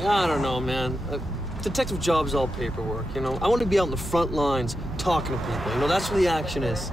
I don't know, man. Uh, detective job's all paperwork, you know? I want to be out in the front lines talking to people, you know? That's where the action is.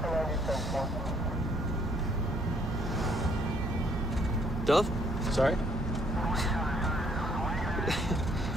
Dov? Sorry?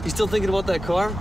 You still thinking about that car?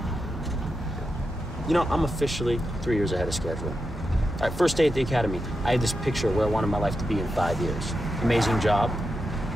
You know, I'm officially three years ahead of schedule. All right, first day at the academy, I had this picture of where I wanted my life to be in five years. Amazing job,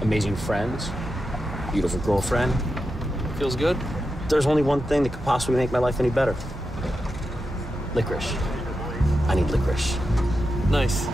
amazing friends, beautiful girlfriend. Feels good? There's only one thing that could possibly make my life any better. Licorice. I need licorice. Nice.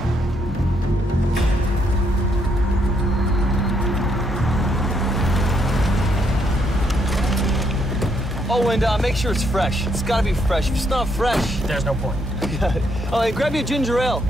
Oh, and uh, make sure it's fresh. It's gotta be fresh. If it's not fresh... There's no point. oh, and grab me a ginger ale.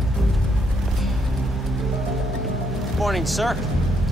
Good Morning, sir.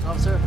Officer.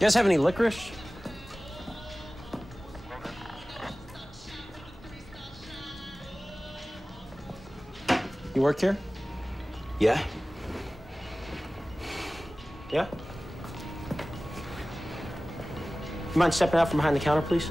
You guys have any licorice? You work here? Yeah? Yeah? You mind stepping out from behind the counter, please?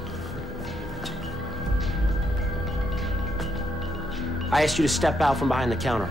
I asked you to step out from behind the counter.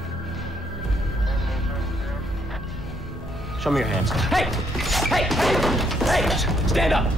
Show me your hands. Hey! Hey! Hey! Hey! Stand up!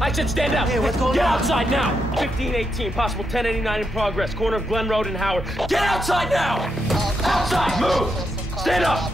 I said stand up! Hey, what's going Get on? outside now! 1518, possible 1089 in progress, corner of Glen Road and Howard. Get outside now! Outside! Move! Stand up!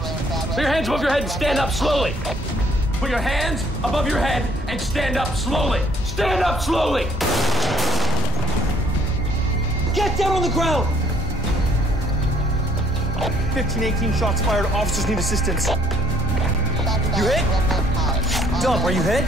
Put your hands above your head and stand up slowly. Put your hands above your head and stand up slowly. Stand up slowly! Get down on the ground! 1518 shots fired. Officers need assistance. You hit? Dub, are you hit?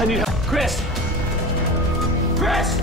I need help. Chris! Chris!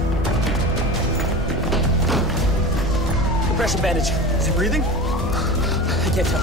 Compression bandage. Is he breathing? I can't tell.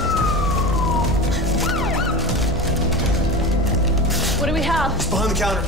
What do we have? Behind the counter.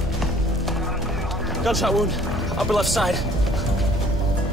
Gunshot wound. Upper left side.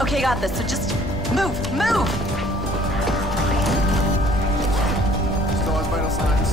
Okay, got this. So just move, move. Still has vital signs.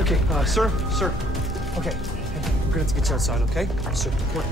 Okay, uh, sir, sir. Okay, we're gonna have to get you outside, okay? Sir, come on.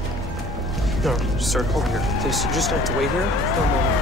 No, no, sir, over here. Please, you just have to wait here for a moment.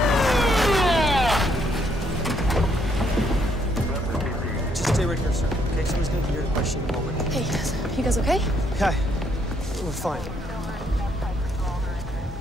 Just stay right here, sir. Okay, someone's gonna be here to question you in a moment. Hey, you guys, you guys okay? Okay, we're fine.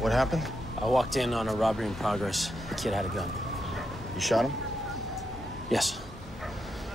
What happened? I walked in on a robbery in progress. The kid had a gun. You shot him? Yes.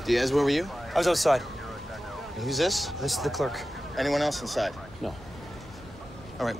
Diaz, where were you? I was outside. Who's this? This is the clerk. Anyone else inside? No. All right,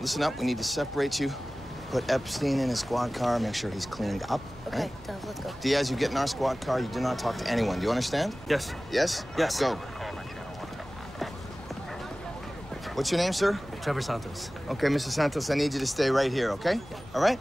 listen up. We need to separate you. Put Epstein in a squad car. Make sure he's cleaned up. Okay, right? Dov, let's go. Diaz, you get in our squad car. You do not talk to anyone. Do you understand? Yes. Yes? Yes. Go. What's your name, sir? Trevor Santos. Okay, Mr. Santos, I need you to stay right here, okay? All right?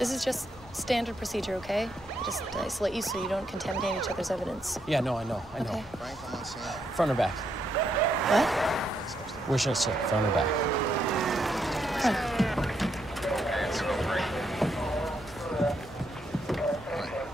This is just standard procedure, okay? Just isolate you so you don't contaminate each other's evidence. Yeah, no, I know. I know. Okay. Frank, I'm on scene. Front or back? What? Where should I sit? Front or back?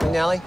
McNally?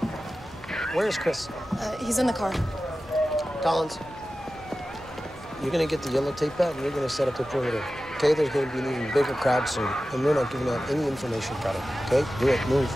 Where's Chris? Uh, he's in the car. Collins? You're gonna get the yellow tape out and you're gonna set up the perimeter. Okay, there's gonna be an even bigger crowd soon, and we're not giving out any information about it. Okay? Do it, move.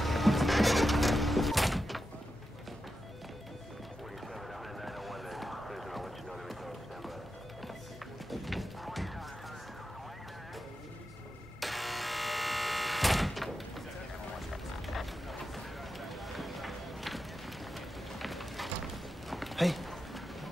Hey,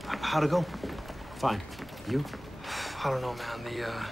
how'd it go? Fine. You? I don't know, man. The, uh,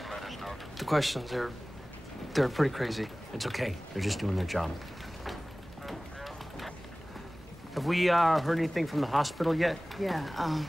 the questions, they're, they're pretty crazy. It's okay. They're just doing their job. Have we uh, heard anything from the hospital yet? Yeah, um,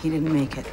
he didn't make it.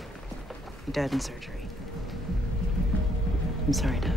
He died in surgery. I'm sorry, Dov.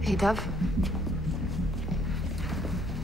Hey, Dov.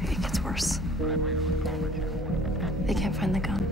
it gets worse. They can't find the gun.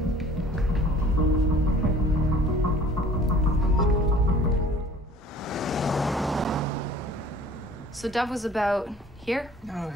So Dov was about here? No,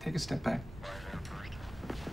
take a step back.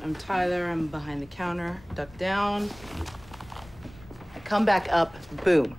I'm Tyler. I'm behind the counter. Duck down. I come back up. Boom.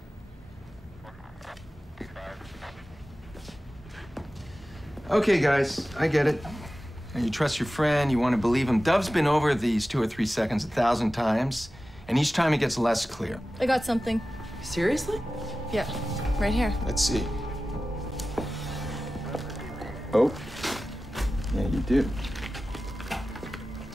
Okay, guys, I get it. And you trust your friend, you want to believe him. Dov's been over these two or three seconds a thousand times, and each time it gets less clear. I got something. Seriously? Yeah, right here. Let's see. Oh. Yeah, you do.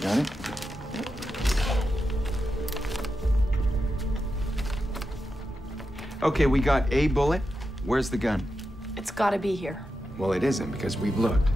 Got it? Okay, we got a bullet. Where's the gun? It's gotta be here. Well, it isn't because we've looked.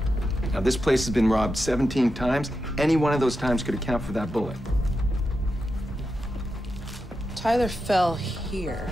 Now, this place has been robbed 17 times. Any one of those times could account for that bullet. Tyler fell here.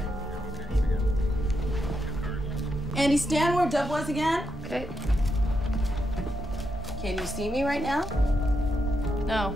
Andy, stand where Dov was again. Okay. Can you see me right now? No.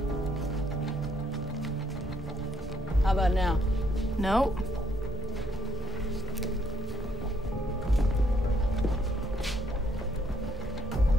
How about now? No.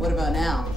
What about now?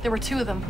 There were two of them.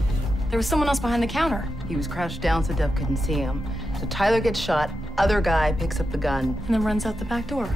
There was someone else behind the counter. He was crouched down so Dov couldn't see him. So Tyler gets shot. Other guy picks up the gun. And then runs out the back door.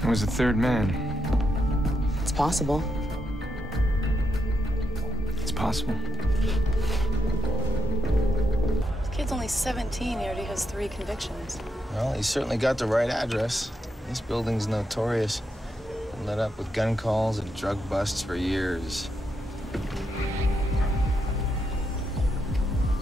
There was a third man. It's possible. It's possible. This kid's only 17. He already has three convictions. Well, he certainly got the right address. This building's notorious. Been lit up with gun calls and drug busts for years.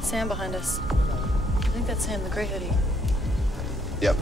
Sam behind us. I think that's him, the gray hoodie. Yep.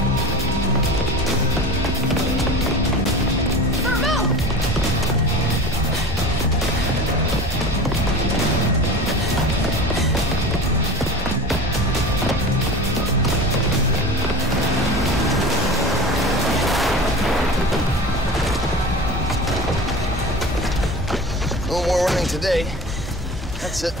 That's it.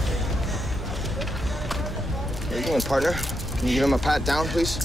How you doing, partner? Can you give him a pat down, please?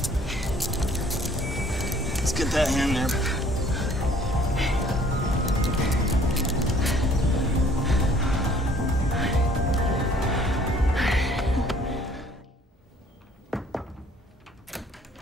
Let's get that hand there.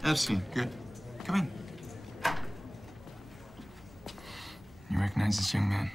Epstein, good. Come in. You recognize this young man?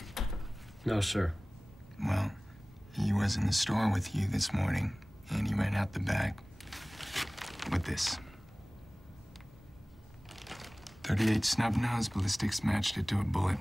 No, sir. Well, he was in the store with you this morning, and he ran out the back with this. 38 snub nose ballistics matched it to a bullet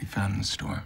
we found in the store.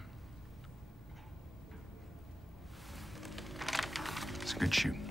It's a good shoot.